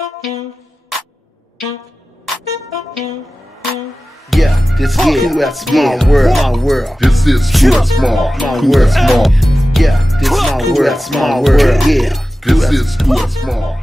Yeah, this yeah, that's my world, my world. This is Cool Small. My world. Small. Yeah, this my world, that's my world. Yeah, This is Cool Small. Small.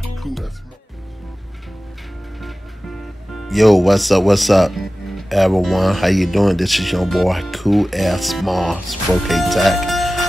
Yo, what's up? What's up, everyone? How you doing? This is your boy Cool Ass Small Spoke Tech.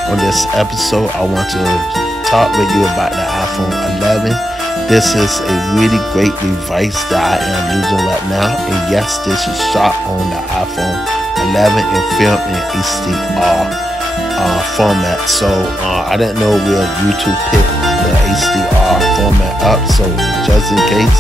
On this episode, I want to talk with you about the iPhone 11. This is a really great device that I am using right now, and yes, this is shot on the iPhone 11 and filmed in HDR uh, format. So uh, I didn't know where YouTube picked the HDR format up. So just in case,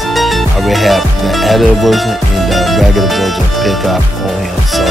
I already have the edited version and the regular version pick up on him. So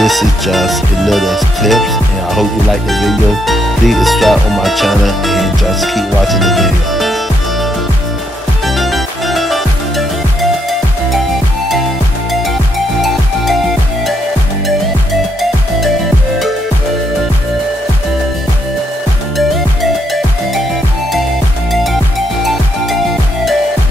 this is just a little clips, and I hope you like the video. Please subscribe on my channel and just keep watching the video.